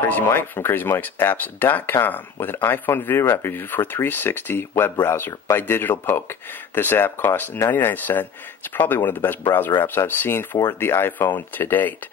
Crazy Mike from CrazyMikesApps.com with an iPhone video app review for 360 web browser by Digital Poke. This app costs 99 cents. It's probably one of the best browser apps I've seen for the iPhone to date.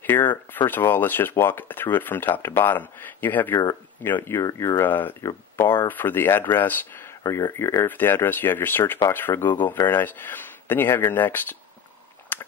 Here, first of all, let's just walk through it from top to bottom. You have your, you know, your your uh, your bar for the address or your your area for the address. You have your search box for Google. Very nice. Then you have your next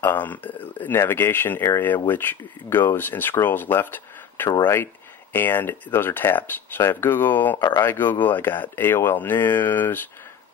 um, navigation area, which goes and scrolls left to right, and those are tabs. So I have Google or iGoogle. I got AOL News,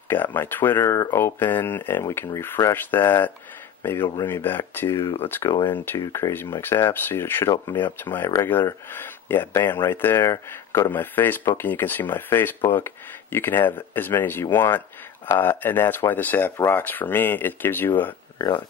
got my Twitter open, and we can refresh that. Maybe it'll bring me back to. Let's go into Crazy Mike's apps. So it should open me up to my regular. Yeah, bam, right there. Go to my Facebook, and you can see my Facebook. You can have as many as you want, uh, and that's why this app rocks for me. It gives you a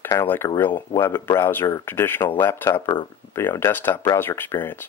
kind of like a real web browser, traditional laptop or you know desktop browser experience.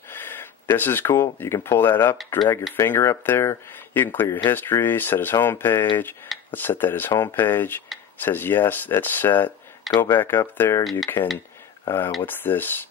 This is cool. You can pull that up, drag your finger up there. You can clear your history, set as home page. Let's set that as home page. Says yes, that's set. Go back up there. You can, uh, what's this?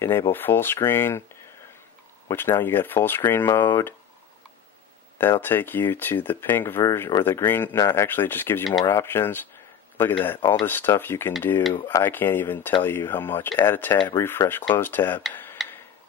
Enable full screen, which now you got full screen mode. That'll take you to the pink version or the green. No, actually, it just gives you more options. Look at that. All this stuff you can do. I can't even tell you how much. Add a tab, refresh, close tab,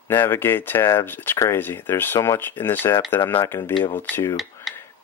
navigate tabs. It's crazy. There's so much in this app that I'm not going to be able to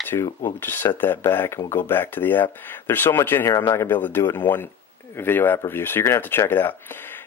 to we'll just set that back and we'll go back to the app. There's so much in here I'm not going to be able to do it in one video app review. So you're going to have to check it out.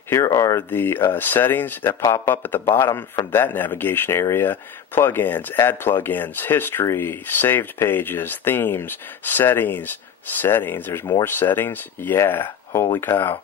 Here are the uh, settings that pop up at the bottom from that navigation area. Plugins, add plugins, history, saved pages, themes, settings, Settings. There's more settings? Yeah. Holy cow.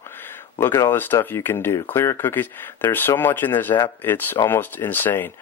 Look at all this stuff you can do. Clear cookies. There's so much in this app, it's almost insane.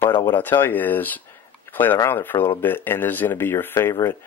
But uh, what I'll tell you is, play around with it for a little bit, and this is going to be your favorite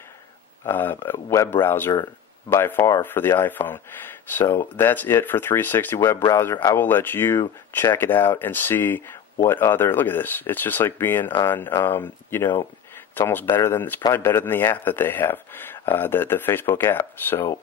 uh, web browser by far for the iPhone. So that's it for 360 web browser. I will let you check it out and see what other. Look at this. It's just like being on, um, you know, it's almost better than. It's probably better than the app that they have uh, the the Facebook app. So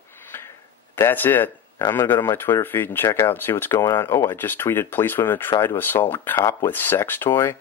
that's it. I'm gonna go to my Twitter feed and check out and see what's going on. Oh, I just tweeted: police women try to assault cop with sex toy.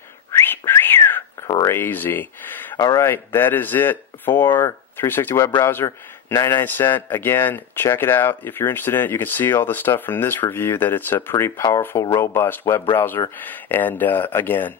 Crazy. All right, that is it for 360 web browser. 99 cent. Again, check it out if you're interested in it. You can see all the stuff from this review that it's a pretty powerful, robust web browser. And uh, again,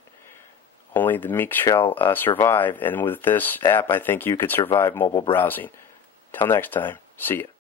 only the meek shall uh, survive, and with this app, I think you could survive mobile browsing. Till next time, see ya.